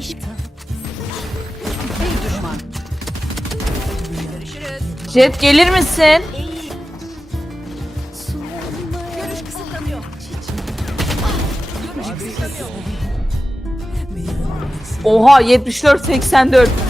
Bir. Jet gelir misin? Oha 74 84.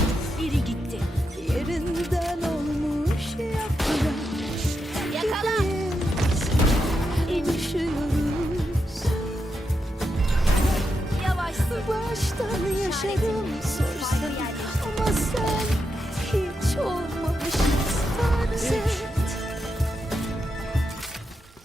Yaşadım sorsan Ama sen hiç et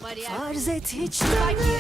Bariyer. Farz et hiç tanışmadık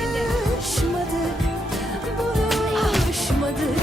Buluşmadık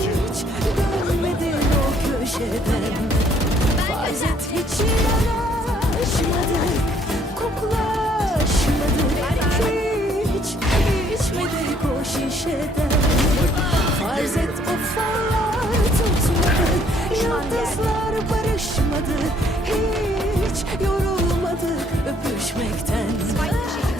Hiç görmedin o köşeden. Farz et hiç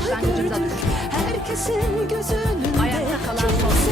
başlangıcında düştü. Herkesin gözünde Ayakta kalan son.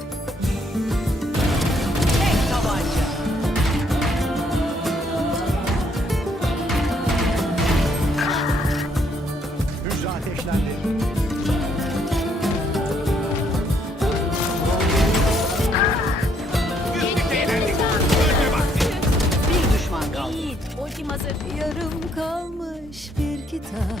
Ultim hazır. Yarım kalmış bir kitap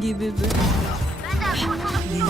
Gibi ben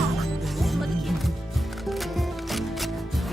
Olmadı ki.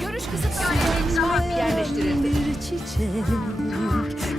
Görüş kısıtlanıyor. Spike yerleştirildi. Bir çiçek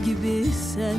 gibi sen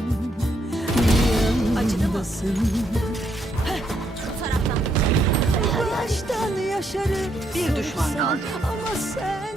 yanımdasın. Baştan yaşarım Bir düşman kaldı. Ama sen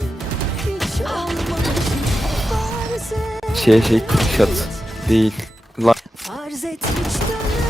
hiç olmamışsın Farz et Şey şey kırışat değil. Lan Farz et hiç